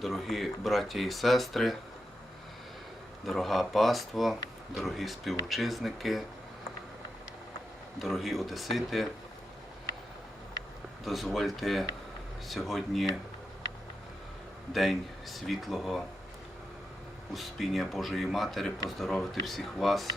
Дорогі браття і сестри, дорога паство, дорогі співучизники, дорогі одесити, дозвольте сьогодні День світлого успіння Божої Матері поздоровити всіх вас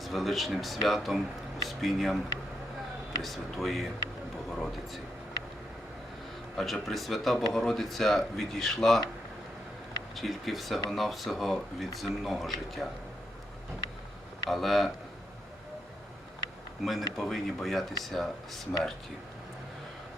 з величним святом, успінням Пресвятої Богородиці. Адже Пресвята Богородиця відійшла тільки всього-навсього від земного життя. Але ми не повинні боятися смерті,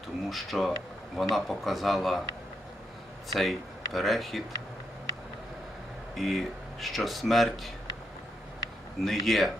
тому що вона показала цей перехід і що смерть не є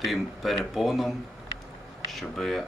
тим перепоном, щоби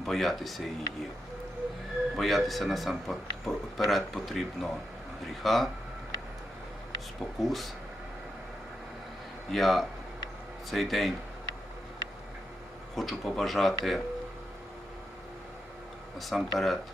боятися її. Боятися насамперед потрібно гріха, спокус. Я цей день хочу побажати насамперед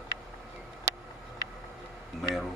миру,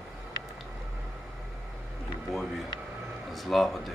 любові, злагоди,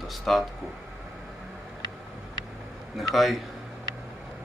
достатку. Нехай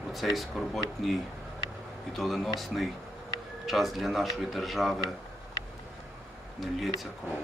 у цей скорботній і доленосний час для нашої держави не лється кров.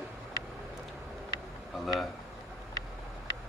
Але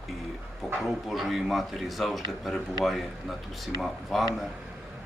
і покров Божої Матері завжди перебуває над усіма вами,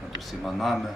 над усіма нами,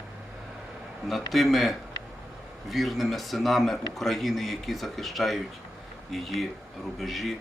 над тими вірними синами України, які захищають її рубежі,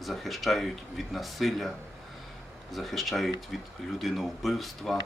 захищають від насилля, захищають від людиновбивства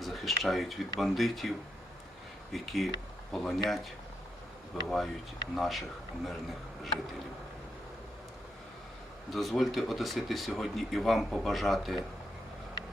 захищають від бандитів, які полонять, вбивають наших мирних жителів. Дозвольте одесити сьогодні і вам побажати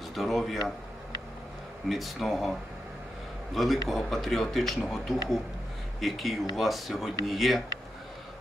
здоров'я, міцного, великого патріотичного духу, який у вас сьогодні є,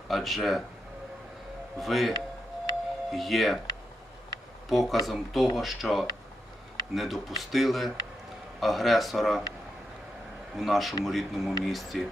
адже ви є показом того, що не допустили агресора у нашому рідному місті.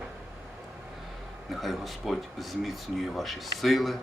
Нехай Господь зміцнює ваші сили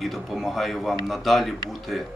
і допомагає вам надалі бути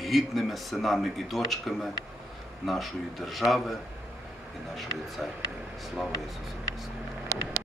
гідними синами і дочками нашої держави і нашої церкви. Слава Ісусу Христу!